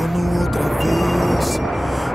Sono outra vez.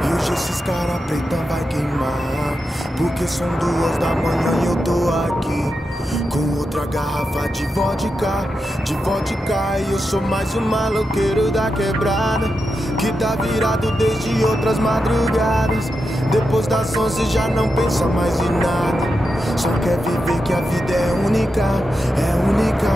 E hoje esses cara preta vai queimar. Porque são duas da manhã e eu tô aqui. Com outra garrafa de vodka, de vodka. E eu sou mais um maloqueiro da quebrada. Que tá virado desde outras madrugadas. Depois das onze já não pensa mais em nada. Só quer viver que a vida é única, é única.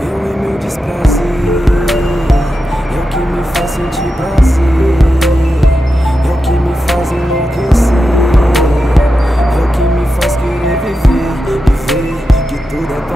Eu e meu desprazer o que me faz sentir prazer. É o que me faz enlouquecer. É o que me faz querer viver E ver que tudo é passageiro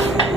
Yeah.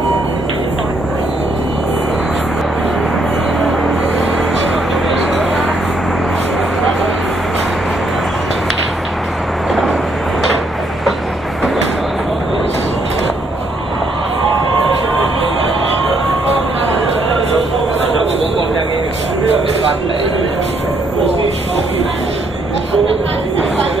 Thank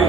you.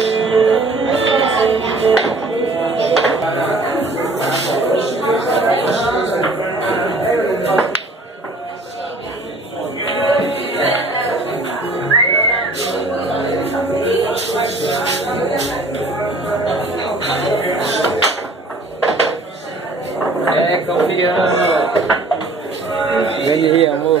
Then you hear more.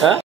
Huh?